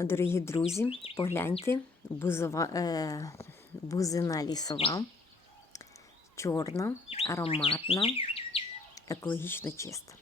Дорогі друзі, погляньте, бузова, е, бузина лісова, чорна, ароматна, екологічно чиста.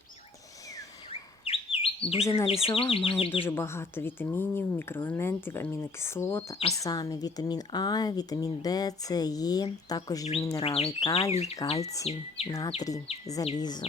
Бузина лісова має дуже багато вітамінів, мікроелементів, амінокислот, а саме вітамін А, вітамін Б, С, Е, також є мінерали калій, кальцій, натрій, залізо.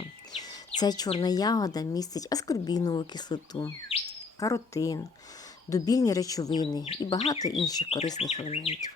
Ця чорна ягода містить аскорбінову кислоту, каротин, дубільні речовини і багато інших корисних елементів.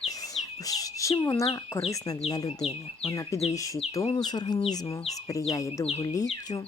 Чим вона корисна для людини? Вона підвищує тонус організму, сприяє довголіттю,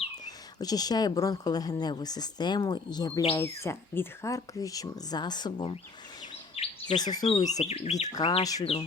очищає бронхолегеневу систему, являється відхаркуючим засобом, застосовується від кашлю,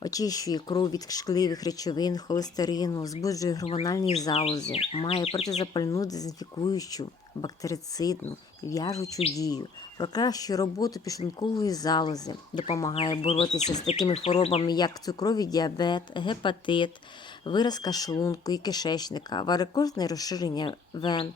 очищує кров від шкідливих речовин, холестерину, збуджує гормональні залози, має протизапальну дезінфікуючу, бактерицидну, в'яжучу дію, покращує роботу підшлункової залози, допомагає боротися з такими хворобами, як цукровий діабет, гепатит, виразка шлунку і кишечника, варикозне розширення вен.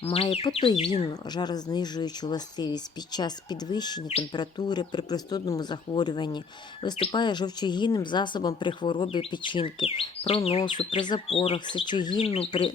Має патогінну жарознижуючу властивість під час підвищення температури при простудному захворюванні, виступає жовчогінним засобом при хворобі печінки, проносу, при запорах, сечогінну при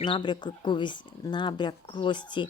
набряклості,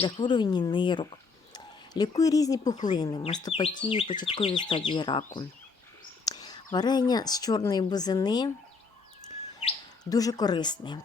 захворюванні нирок. Лікує різні пухлини, мастопатію, початкові стадії раку. Варення з чорної бузини дуже корисне.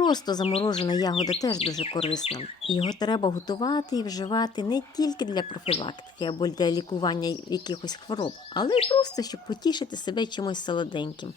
Просто заморожена ягода теж дуже корисна. Його треба готувати і вживати не тільки для профілактики або для лікування якихось хвороб, але й просто, щоб потішити себе чимось солоденьким,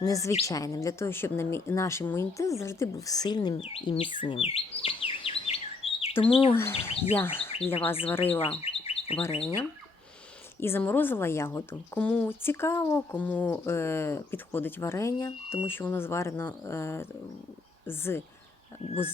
незвичайним, для того, щоб наш імунітет завжди був сильним і міцним. Тому я для вас зварила варення і заморозила ягоду. Кому цікаво, кому е, підходить варення, тому що воно зварено е, з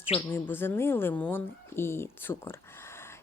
чорної бузини, лимон і цукор.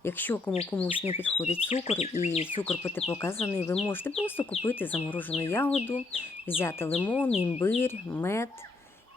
Якщо кому комусь не підходить цукор і цукор протипоказаний, ви можете просто купити заморожену ягоду, взяти лимон, імбир, мед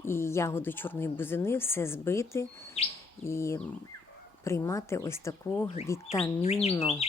і ягоду чорної бузини, все збити і приймати ось таку вітамінно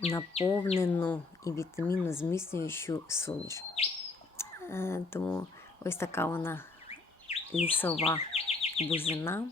наповнену і вітамінно зміцнюючу суміш. Е, Тому ось така вона лісова бузина.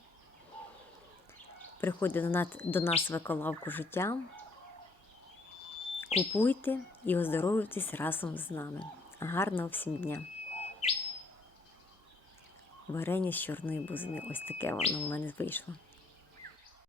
Приходить до нас, в еколавку життя. Купуйте і оздоровуйтесь разом з нами. Гарного всім дня! Варення з чорної бузини. Ось таке воно в мене вийшло.